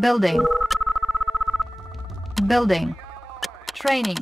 Building. Building. Training.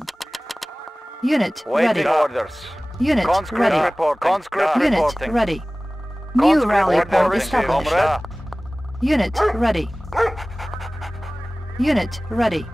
Unit Waiting ready. orders. Unit Conscript ready. report. Conscript Unit reporting. ready. New Conscript rally point established. Unit ready. Unit ready.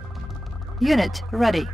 Unit ready.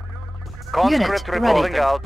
Conscript ready. out.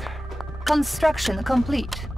Construction complete.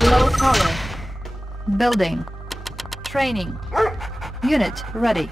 Low power. Building. Training. Unit ready.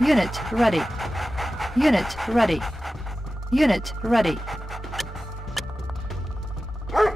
Unit ready. Unit ready. Unit ready.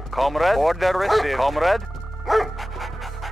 Comrade. Order received. Comrade.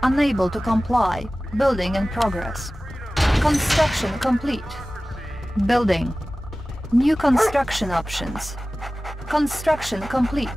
Unable to comply. Building in progress. Construction complete. Building. New construction options. Construction complete.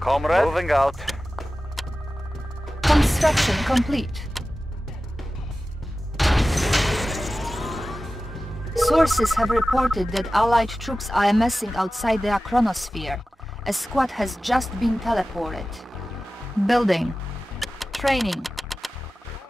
Comrade. Moving out. Construction complete. Sources have reported that Allied troops are amassing outside the chronosphere. A squad has just been teleported. Building. Training.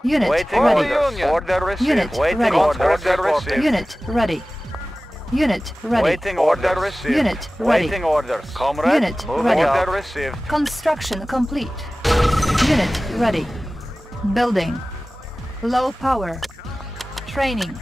Unit Waiting ready. orders. Order received. Unit Waiting ready. Order received. Unit ready. Unit ready. Waiting order received. Unit ready. Waiting orders. Comrade. Unit ready. Order received. Construction complete. Unit ready. Building. Low power. Training.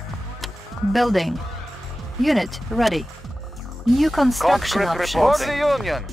Building. Unit ready. New construction report. options. For the Union.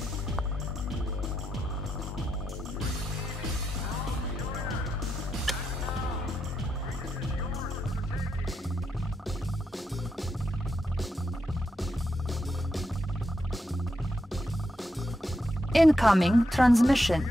Incoming transmission.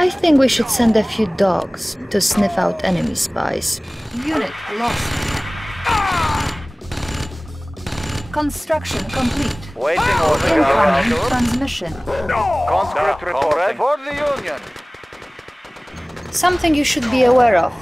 I think we should send a few dogs to sniff out enemy spies. Unit lost. Construction complete. Waiting order. Incoming Comrade. transmission. Conscript report. For the Union. Something you should be aware of.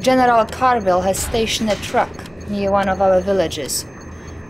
General Carville has stationed a truck near one of our villages.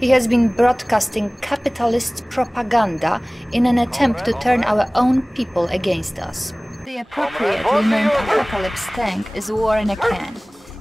He has been broadcasting capitalist propaganda in an attempt to turn our own people against us. The appropriately named Apocalypse tank is war in a can.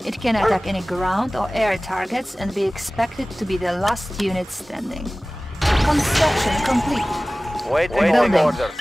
It can attack any ground or air targets and be expected to be the last unit standing. Construction complete. Waiting, Building. orders.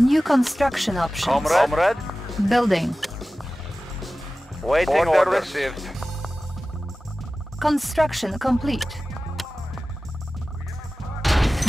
New construction options. Comrade. Comrade. Building. Waiting order received. Construction complete.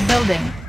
Building.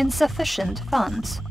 Insufficient funds.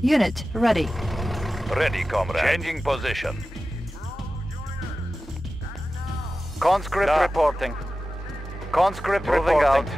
Unit ready. Ready, comrade. Changing position. Conscript reporting. Conscript Moving out.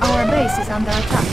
Our base is under attack.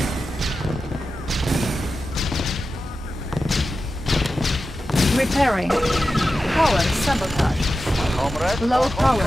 Repairing. Power sabotage. Comrade. Low power.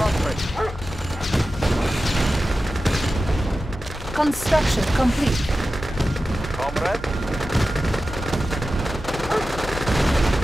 Construction complete. Comrade.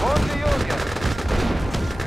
For the Union.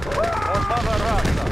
For Mother Russia.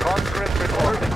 Conscript reporting.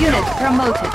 Unit promoted.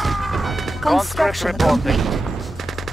Construction complete.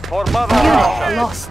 For Mother Unit Russia. lost.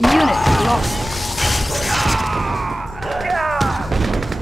Unit lost.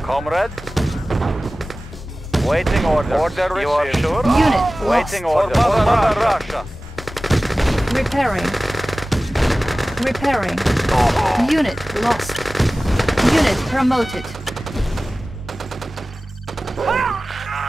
Comrade. Waiting order. Order received. You are sure? Unit lost. Waiting order. For Mother Russia. Russia. Repairing. Repairing. Oh. Unit lost. Unit promoted.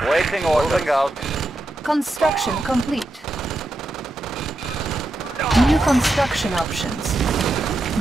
Waiting order. Moving out. Construction complete. New construction options.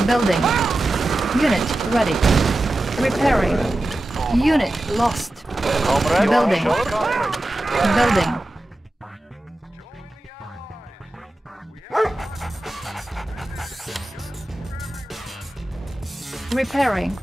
Building. Unit ready. Repairing. Unit lost. Building. you are sure? Building. Repairing.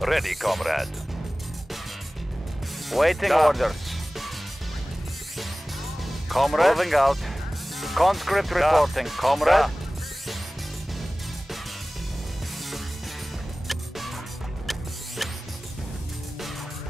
Ready, comrade. Waiting orders. Comrade. Moving out. Conscript reporting, comrade.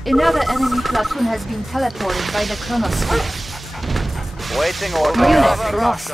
Another enemy platoon has been teleported by the chronosphere. Waiting order. Unit lost.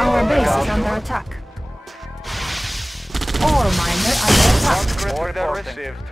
Our base is under attack. Ore miner under attack. Order received.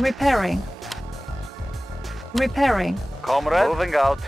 Repairing. Repairing. Comrade. Moving out.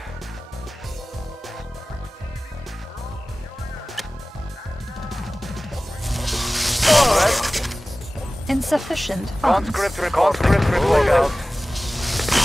Insufficient funds. Conscript reporting. Conscript reporting. out.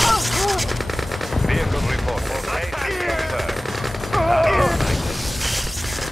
Oh, Vehicle reporting.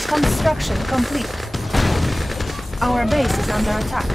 Construction complete. Our base is under attack.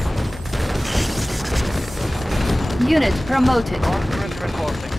Unit promoted. Conscript reporting.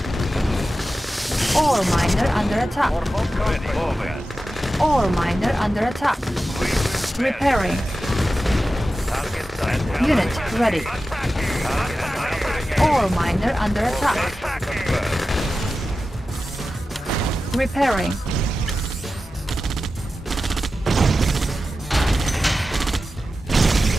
Ore miner under attack. Ready. Moving. Ore miner under attack. Repairing. Unit ready. Ore miner under attack. Repairing.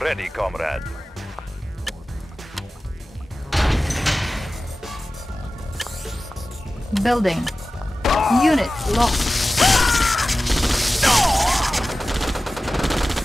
Ready, comrade. Building. Unit lost.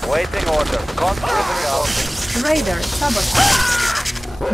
Waiting order. Conscript. Raider sabotage.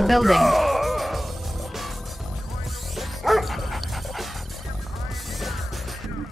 Building.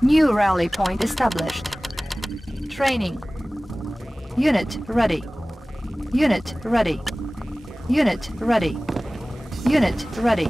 New rally point established. Training. Unit ready. Unit ready. Unit ready. Unit ready.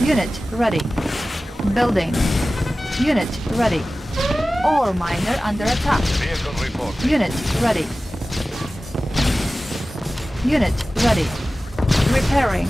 Unit ready. Building. Unit ready. Ore miner under attack. Unit ready. Unit ready. Repairing.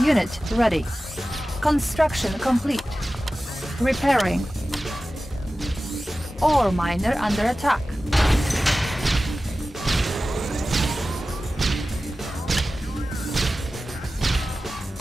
Unit ready. Construction complete. Repairing. Ore miner under attack.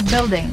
Building.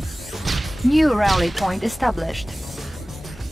New rally point established.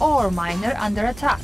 Ore miner under attack.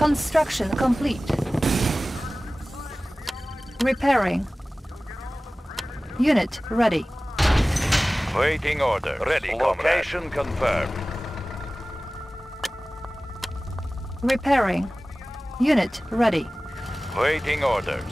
Construction complete. Repairing. Unit ready. Waiting order. Ready, comrade. Location confirmed. Repairing. Unit ready. Waiting orders.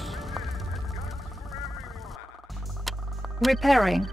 Repairing.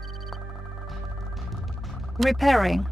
Repairing.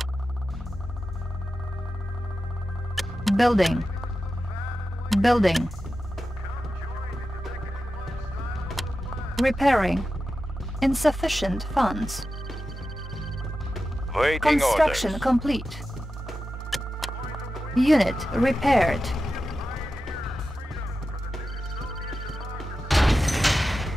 Building. Building. Repairing. Insufficient funds. Waiting Construction orders. complete. Unit repaired.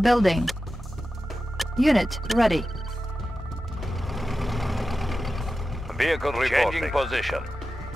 Building. Unit ready. Vehicle reporting. Changing position.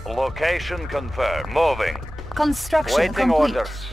Location confirmed. Moving. Construction Waiting complete. orders.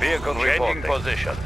Vehicle Changing position.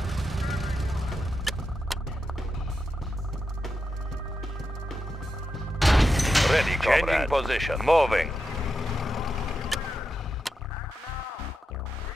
Ready, Changing position. Moving.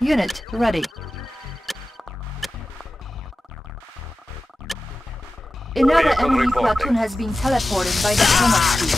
Unit ready. Another Vehicle enemy reporting. platoon has been teleported by the chronosphere.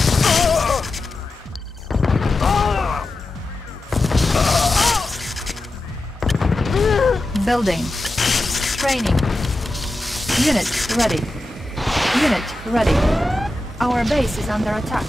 Building. Training. Unit ready. Unit ready. Our base is under attack.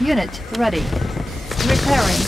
Unit ready. Repairing.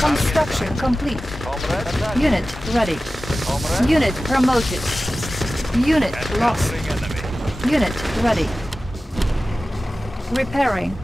Construction complete. Unit ready. Unit promoted. Unit lost. Encountering enemy. Unit ready. Repairing.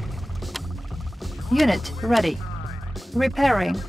Unit ready. Repairing.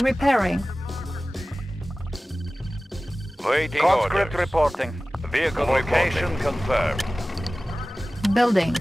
Repairing. Waiting Conscript orders. reporting. Vehicle Location location confirmed. Building.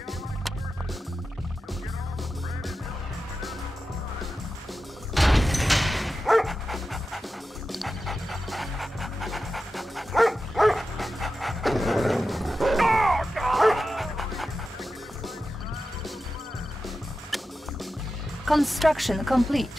Construction complete.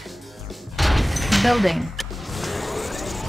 Building.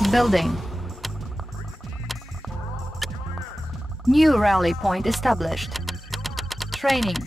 Building. New rally point established. Training.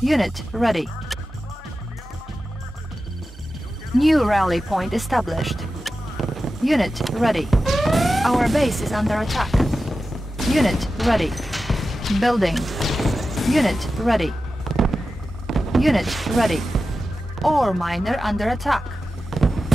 Unit ready. New rally point established. Unit ready. Our base is under attack. Unit ready. Building. Unit ready. Unit ready. Ore miner under attack.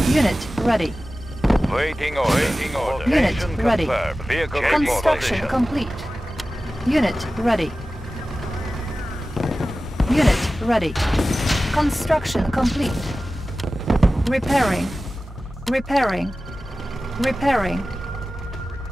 Unit ready. Waiting order. Waiting order. Unit ready. Vehicle Construction complete. Unit ready. Unit ready. Construction complete. Repairing. Repairing. Repairing.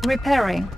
Repairing.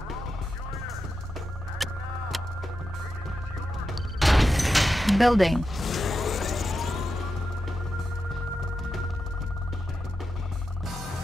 Building.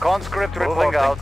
Conscript moving out.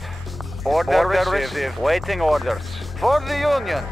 Order, received. Waiting orders. For the Union.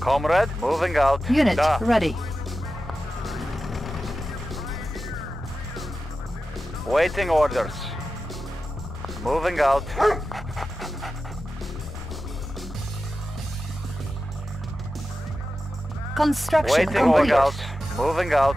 Comrade, moving out. Unit Da. ready. Waiting orders. Moving out. Construction Waiting complete. orders. Moving out.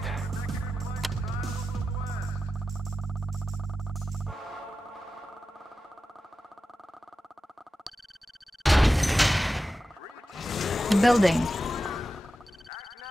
Building.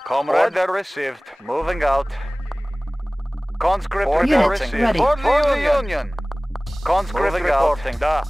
Comrade, order received. Moving out. Conscript Unit reporting. ready. For the Union. Conscript Moving reporting. Da.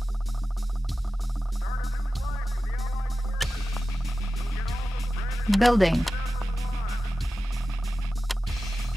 Building.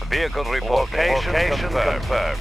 Vehicle reporting. Location Location confirmed. confirmed.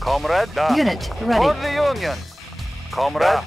Comrade, da. Unit For ready. the Union. Comrade,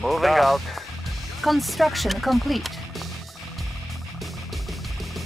moving Da. out. Construction complete.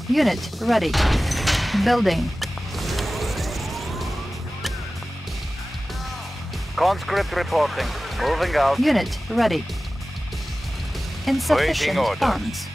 Unit ready. Building. Conscript reporting. Moving out. Unit ready. Insufficient funds.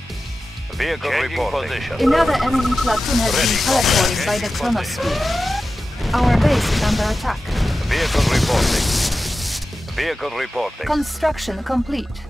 Vehicle Changing reporting. position. Another enemy platoon has been teleported by the chronosphere. Our base is under attack. Vehicle reporting. Vehicle reporting. Construction complete.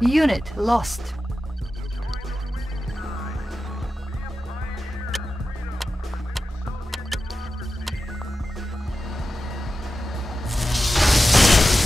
Unit lost.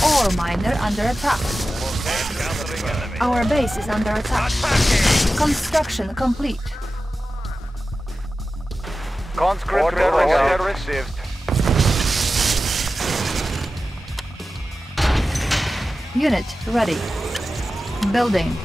Ore miner under attack. Our base is under attack. Construction complete. Conscript Order order received. received. Unit ready. Building.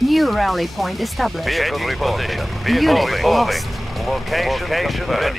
New rally point established. Vehicle Changing reporting. position. Vehicle Unit reporting. lost. Location, Location ready.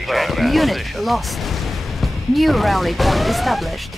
Unit Position. lost. New rally point established.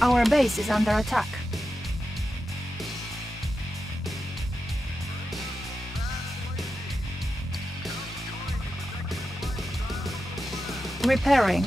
Our base is under attack. Repairing.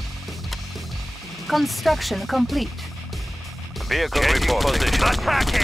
Construction complete. Vehicle reporting. Attacking!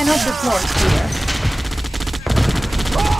Cannot deploy here.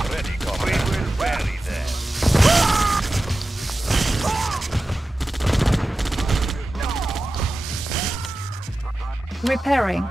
Ready. We will rally them. Repairing.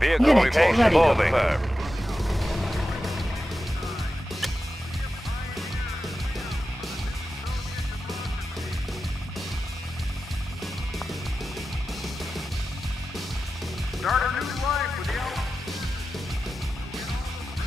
Vehicle Unit reporting. ready. Moving.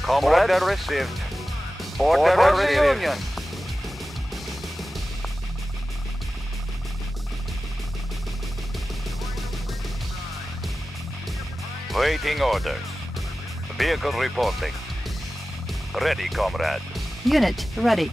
Comrade order received. Order, Order received. received. Union. Waiting orders. Vehicle reporting. Ready, comrade. Unit ready.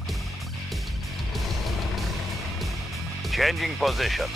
Changing position.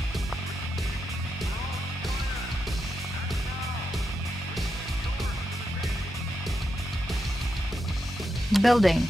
Building.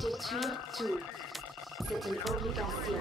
Détruire tout. C'est une obligation.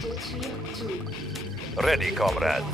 Détruire tout. Ready, comrade.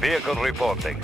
Vehicle reporting.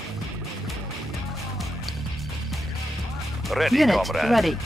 Ready, Unit comrade. ready.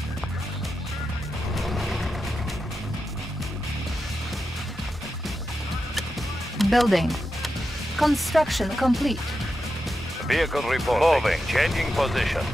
Building. Construction complete. Vehicle reporting. Moving. Changing position.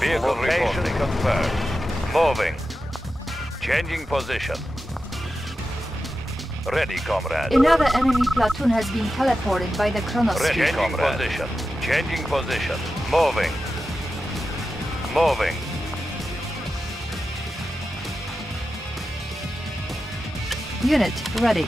Vehicle Location reporting. confirmed. Moving. Changing position. Ready, comrade. Another enemy platoon has been teleported by the Ready, chronosphere. Changing position. Changing position. Moving. Moving. Unit ready.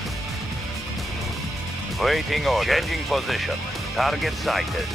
Waiting order. Changing position. Target sighted.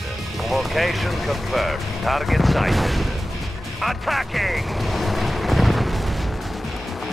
Location confirmed. Target sighted. Attacking!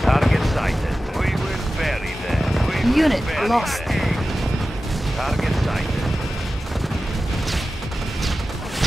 Target sighted. We will bury them. We Unit bury lost. them. Target sighted.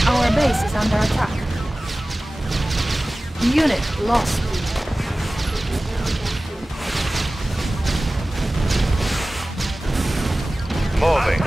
Our base is under attack. Unit lost. Moving.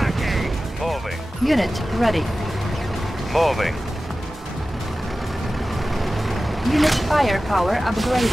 Moving. Unit ready. Moving. Unit firepower upgraded.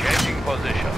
Changing position.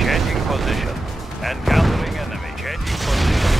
Changing position. Encountering enemy. Changing position.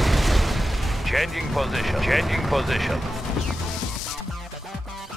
Changing position. Changing position.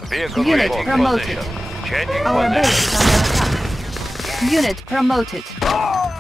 Vehicle Unit promoted. position. Changing Our position. base is under attack. Unit promoted.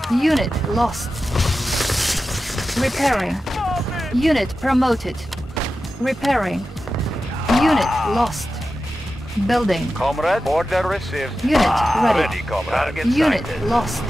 Unit lost. Repairing. Unit promoted. Repairing. Unit lost. Building. Comrade, order received. Unit ah, Ready, ready. comrade. Target Unit sighted. lost.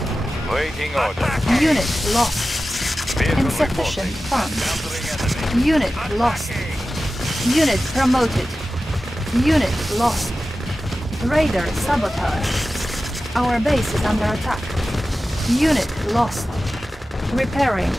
Waiting order. Unit lost. Vehicle Insufficient funds. Unit lost. Unit promoted. Unit lost. Raider sabotage. Our base is under attack. Unit lost. Repairing.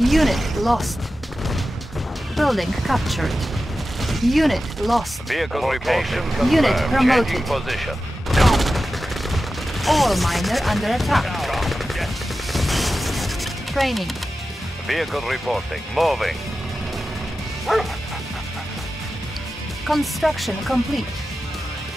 Unit lost. Building captured. Unit lost. Vehicle location. Unit promoted. Changing position. Ore miner under attack. Training. Vehicle reporting. Moving. Construction complete.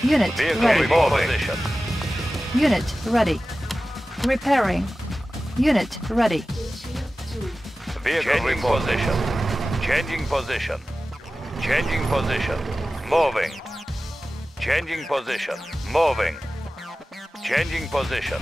Unit Vehicle ready. reporting. Position. Unit ready. Repairing. Unit ready. Détruire tout. Vehicle Changing position. Changing position. Changing position. Moving. Changing position. Moving. Changing position.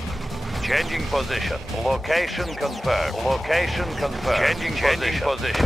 Changing position. Location confirmed. Location confirmed. Changing, Changing position.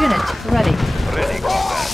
Unit ready. Ready, combat.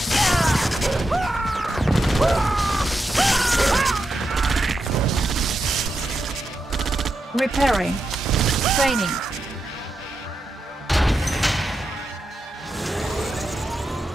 Repairing. Training.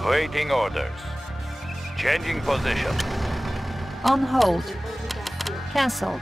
Waiting orders. Changing position. On hold. Cancelled.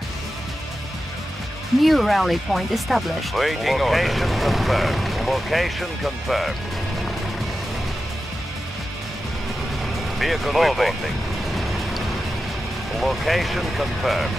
New rally point established. Waiting Location confirmed. Location confirmed. Vehicle reporting. Location confirmed.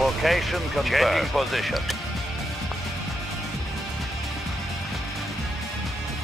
Location confirmed. Changing position.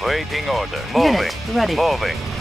Waiting order. Moving. Unit ready. Moving.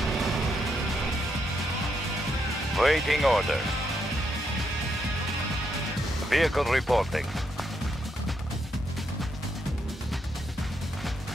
Waiting orders. Vehicle reporting.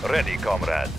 Ready, comrade.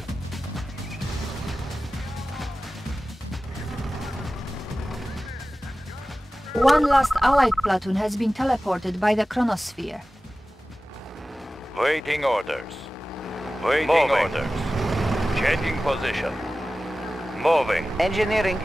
One last allied platoon has been teleported by the chronosphere. Waiting orders. Waiting orders. Changing position. Moving. Engineering.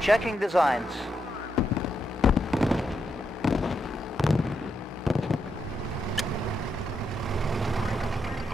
Checking designs.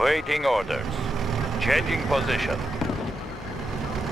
Waiting orders. Changing position.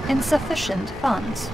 Insufficient funds.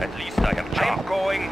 At least I have I'm going.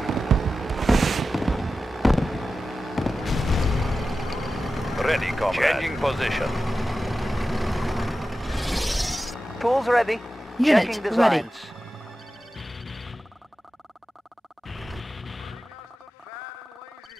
Ready, comrade. Changing position. Tools ready. Unit Checking ready. designs.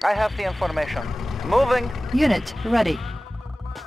I have the information. Moving. Unit ready.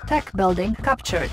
Tech building captured.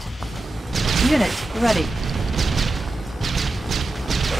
Unit ready.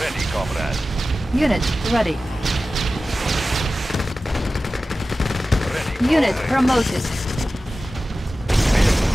Ready, comrade. Unit ready. Ready, Unit promoted.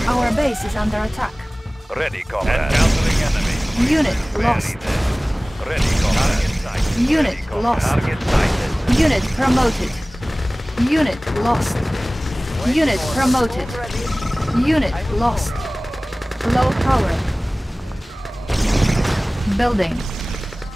Our base is under attack. Ready, comrade. Encountering enemy. Unit lost. Ready, comrade. Target sighted. Unit Ready, lost. Unit promoted. Unit lost. Unit promoted. Unit lost. Low power. Building.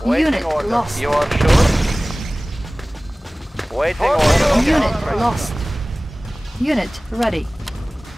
Waiting Unit order. lost. You are sure? Waiting order. Unit lost. Unit ready.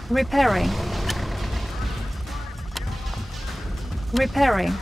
Repairing. Repairing.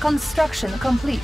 Construction complete.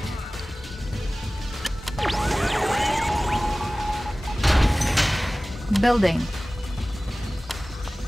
Building.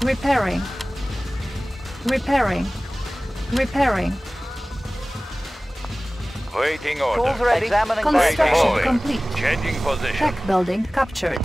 Repairing. Repairing. Repairing. Waiting order. Tools ready. Examining Construction Moving. complete. Changing position. Tech building captured.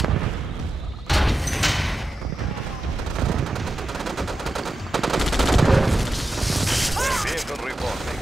Vehicle reporting.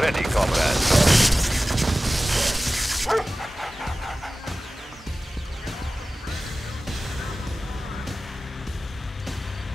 Ready, comrade.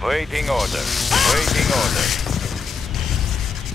Waiting order. Waiting order.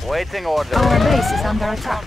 Waiting order. Our base is under attack.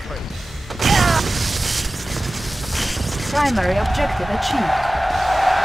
Primary objective achieved.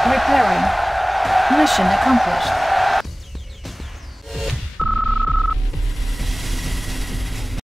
Repairing. Mission accomplished.